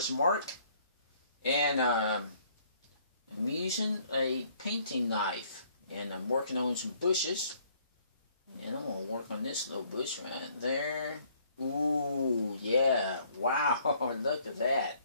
artist Mark, and um, I'm using a painting knife, and I'm working on some bushes, and I'm gonna work on this little bush right there. Ooh, yeah, wow, look at that.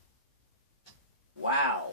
Wow.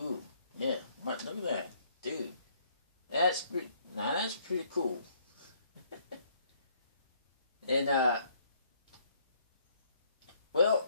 Ooh, yeah, look at that, dude. That's pretty, now that's pretty cool. and uh, well,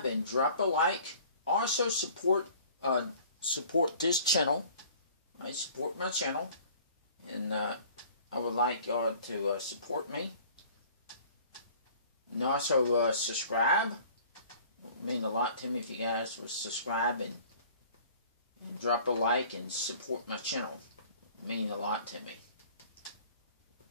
subscribe and drop a like. Also support uh, support this channel. I support my channel, and uh, I would like y'all to uh, support me. And also uh, subscribe. It would mean a lot to me if you guys would subscribe and, and drop a like and support my channel. It mean a lot to me.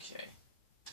Okay.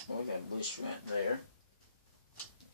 Well, we got a bush right there.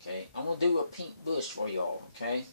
Okay, I'm gonna do a pink bush for y'all, okay?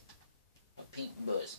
A pink bush.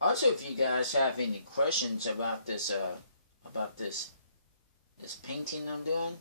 Also, if you guys have any questions about this, uh, about this, this painting I'm doing,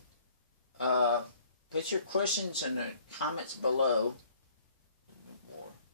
uh, put your questions in the comments below.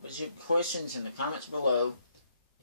Put your questions in the comments below,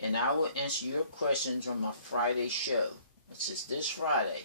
and I will answer your questions on my Friday show, which is this Friday.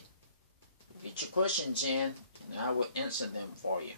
Get your questions in, and I will answer them for you.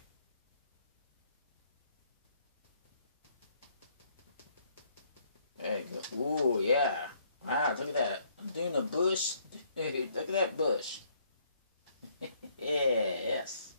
There you go. Ooh, yeah. Wow, look at that. I'm doing a bush. look at that bush. yes.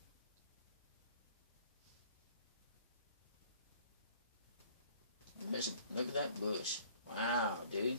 Listen, look at that bush. Wow, dude.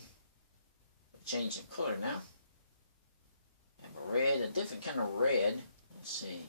Change the color now. Have a red, a different kind of red. Let's see.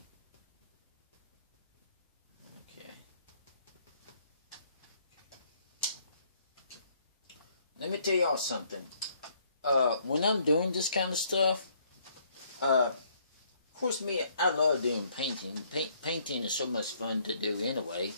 Let me tell y'all something. Uh, when I'm doing this kind of stuff, uh, of course, me, I love doing painting. Paint, painting is so much fun to do anyway.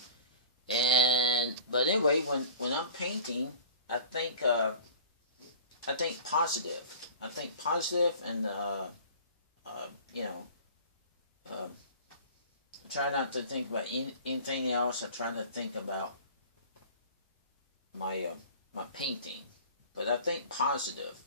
And but anyway, when when I'm painting, I think uh, I think positive. I think positive, and uh, uh, you know, uh, I try not to think about any, anything else. I try to think about my uh, my painting but I think positive.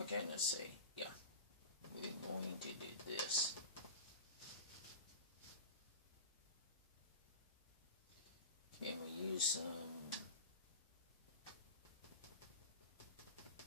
Okay, let's see. Yeah. We're going to do this. Okay, we use some...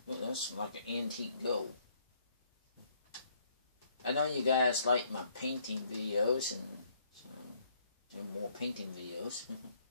Well, that's like an antique gold. I know you guys like my painting videos and do more painting videos.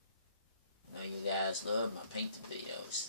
know you guys love my painting videos.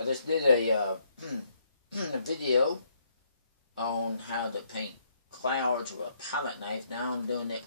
I just did a, uh, a video on how to paint clouds with a palette knife. Now I'm doing it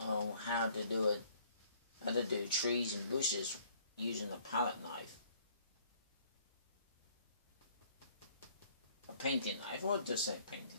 on how to do it, how to do trees and bushes using a palette knife. A painting knife, or just say painting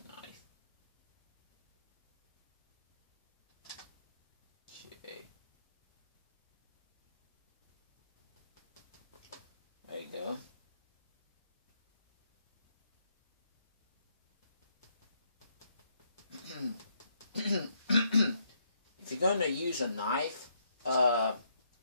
if you're going to use a knife, uh,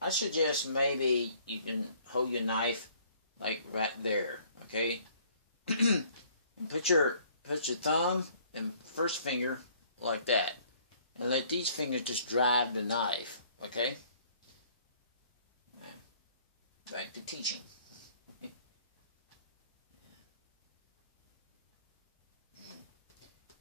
I suggest maybe you can hold your knife like right there, okay? put your put your thumb and first finger like that, and let these fingers just drive the knife, okay? Back to teaching.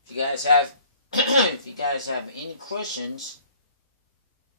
If you guys have if you guys have any questions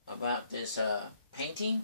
about this uh, painting,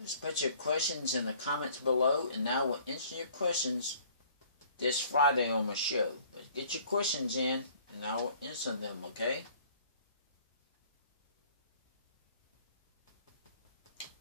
just put your questions in the comments below, and I will answer your questions this Friday on my show. But get your questions in, and I will answer them, okay?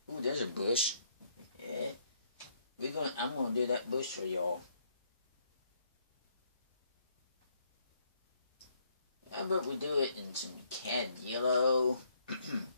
Ooh, there's a bush. Yeah. We're gonna I'm gonna do that bush for y'all. How about we do it in some cad yellow?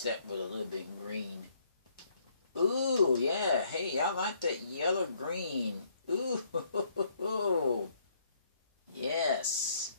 That with a little bit green. Ooh, yeah. Hey, I like that yellow green. Ooh. Yes.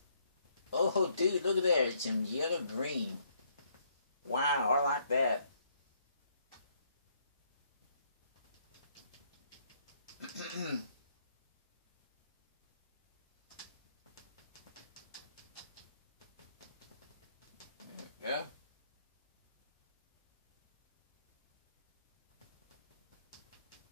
Oh, dude, look at that. It's in yellow green. Wow, I like that. yeah.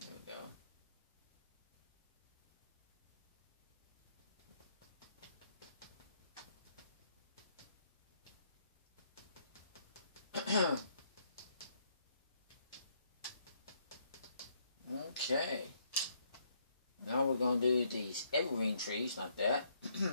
There we go. Okay. Now we're going to do these evergreen trees like that. there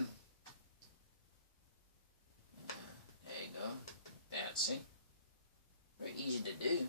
you go. It. Very easy to do.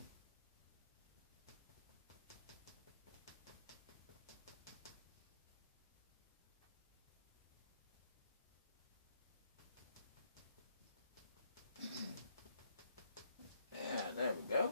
Yeah, there we go.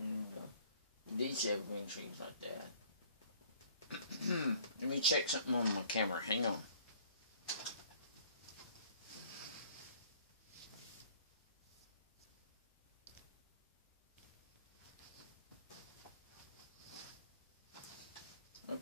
And, uh, These evergreen trees like that. Let me check something on my camera. Hang on.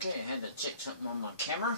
Okay, I had to check something on my camera,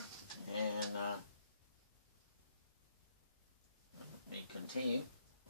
and uh, let me continue.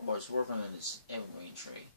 I was working on this evergreen tree.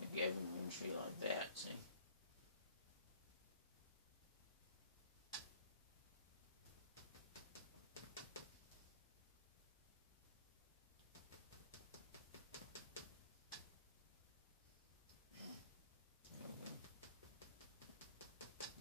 Maybe evergreen tree like that, see?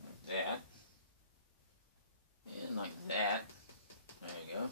like that, and like that. There you go.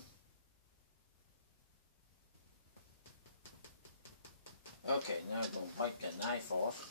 Okay, now I'm going to wipe the knife off.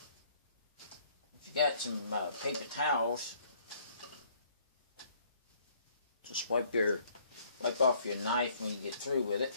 If you got some uh, paper towels, just wipe your wipe off your knife when you get through with it.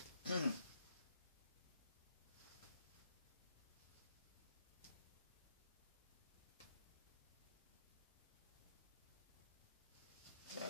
There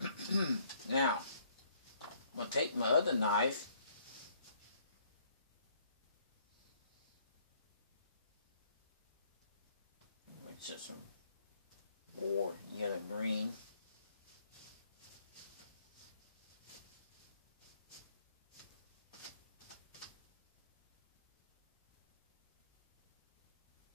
you go. now, I'm going to take my other knife. Some or yellow green.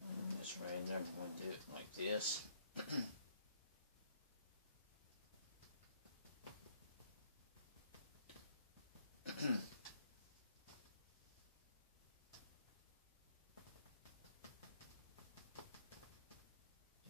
Mm, this right there, I'm going to do it like this.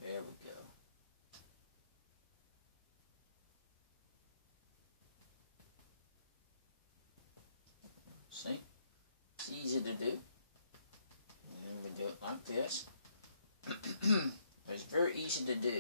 There we go. See? It's easy to do. And we do it like this. it's very easy to do.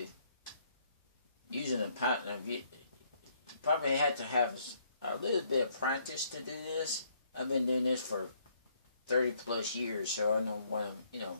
Using a pattern of you, you probably had to have a little bit of practice to do this. I've been doing this for 30 plus years, so I know what I'm, you know,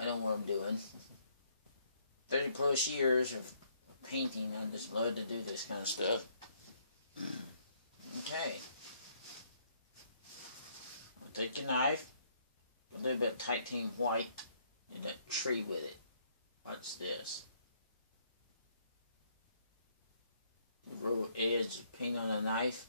I know what I'm doing. 30 plus years of painting, I just love to do this kind of stuff. Okay. Take your knife, a little bit of titanium white, and that tree with it. Watch this. Roll edge of paint on the knife.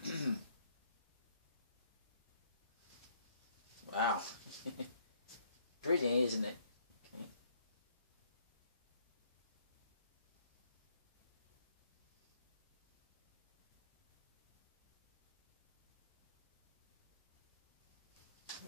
wow. Pretty, isn't it? Okay.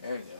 There you go.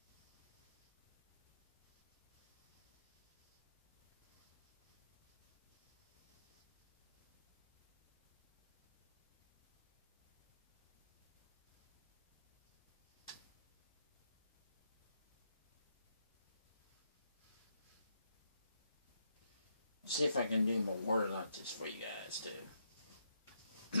See if I can do more water like this for you guys too.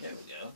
there we go.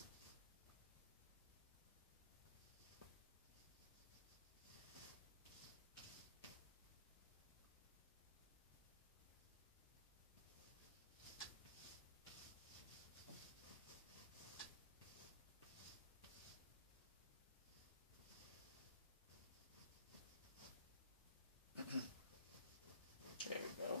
There we go.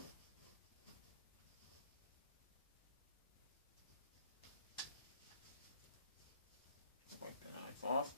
Wipe the knife off.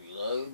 Reload.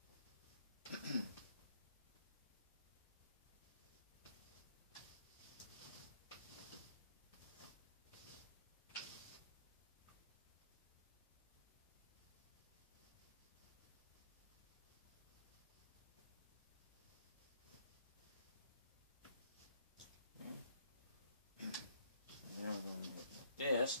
Now we're going to look at this.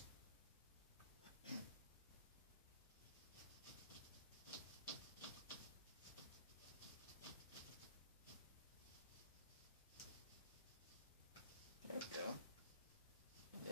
There we go.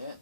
That.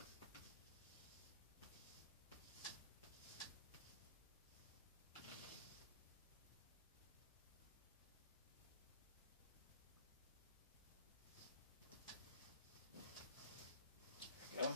There we go.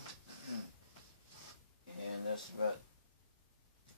That's about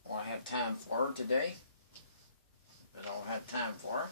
all I have time for today. All I have time for.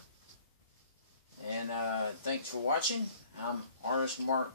And uh, thanks for watching. I'm Artist Mark.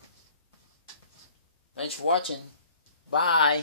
Thanks for watching. Bye.